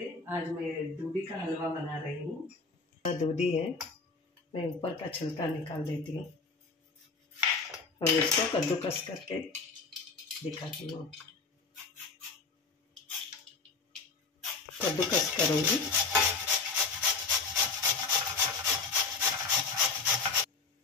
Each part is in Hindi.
नमस्ते आज मैं दूधी का हलवा बना रही हूँ। दूधी है। मैं ऊपर का छिलका निकाल देती हूँ। और इसको कद्दूकस करके दिखाती हूँ। कद्दूकस करूँगी।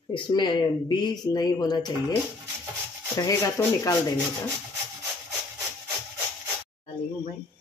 इसमें बीज नहीं होना चाहिए। रहेगा तो निकाल देने का। मैं।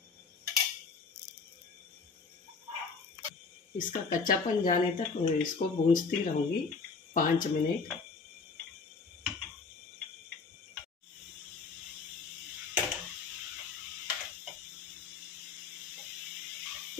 इसका कच्चापन जाने तक इसको भूंजती रहूँगी पाँच मिनट।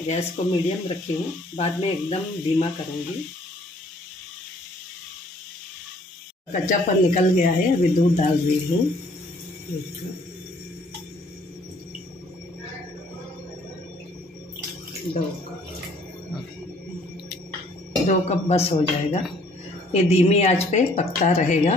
गैस को मीडियम रखी हूँ, बाद में एकदम धीमा करूँगी। कच्चापन निकल गया है, अभी दूध डाल रही हूँ। दो दो कप बस हो जाएगा। ये धीमी आँच पे पकता रहेगा।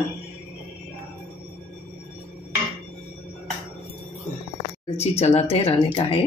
मिर्ची चलाते रहने का है,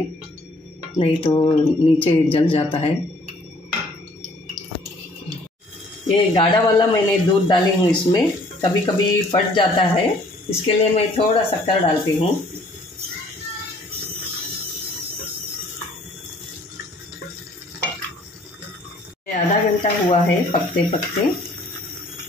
नहीं तो नीचे जल जाता है। ये गाढ़ा वाला मैंने दूध डाली हूँ इसमें। कभी कभी फट जाता है। इसके लिए मैं थोड़ा शक्कर डालती हूँ। आधा घंटा हुआ है पकते पकते।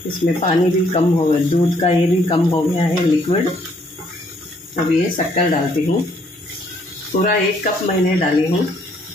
इसमें पानी भी कम हो गया, दूध का ये भी कम हो गया है लिक्विड अब ये शक्कर डालती हूँ। पूरा एक कप मैंने डाली हूँ।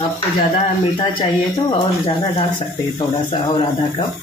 आपको ज़्यादा मीठा चाहिए तो और ज़्यादा डाल सकते हैं थोड़ा सा और आधा कप।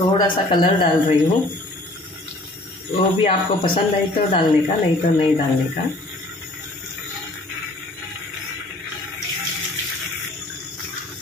थोड़ा सा कलर डाल रही हूँ। वो भी आपको पसंद है तो डालने का, नहीं तो नहीं डालने का।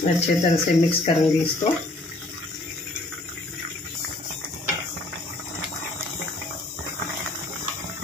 अच्छे तरह से मिक्स करूँगी इसको।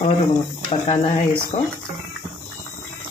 और पकाना है इसको।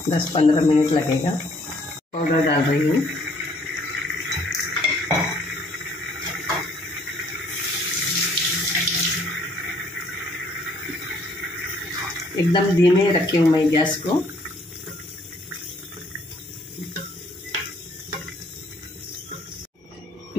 दस पंद्रह मिनट लगेगा। पाउडर डाल रही हूँ। एकदम धीमे रखी हूँ मैं गैस को।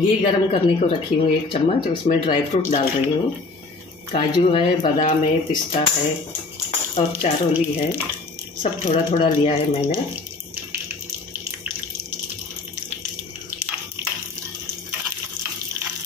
घी गरम करने को रखी हूँ एक चम्मच, उसमें ड्राई फ्रूट डाल रही हूँ। काजू है, बादाम है, पिस्ता है और चारोली है। सब थोड़ा थोड़ा लिया है मैंने।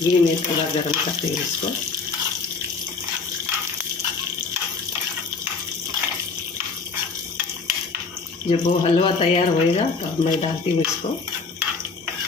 घी में थोड़ा गरम करती हूँ इसको। जब वो हलवा तैयार होएगा तो अब मैं डालती हूँ इसको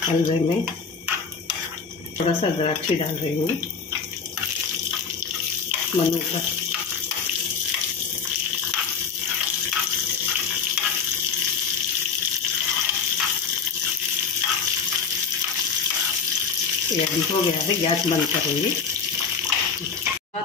हलवे में। थोड़ा सा द्राक्षी डाल रही हूँ। मनु का। हो गया है, गैस बंद करूँगी।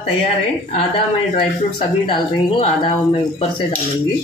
तैयार है। आधा मैं ड्राई फ्रूट्स अभी डाल रही हूँ, आधा मैं ऊपर से डालूँगी।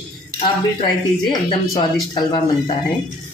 आप भी ट्राई कीजिए, एकदम स्वादिष्ट हलवा बनता है।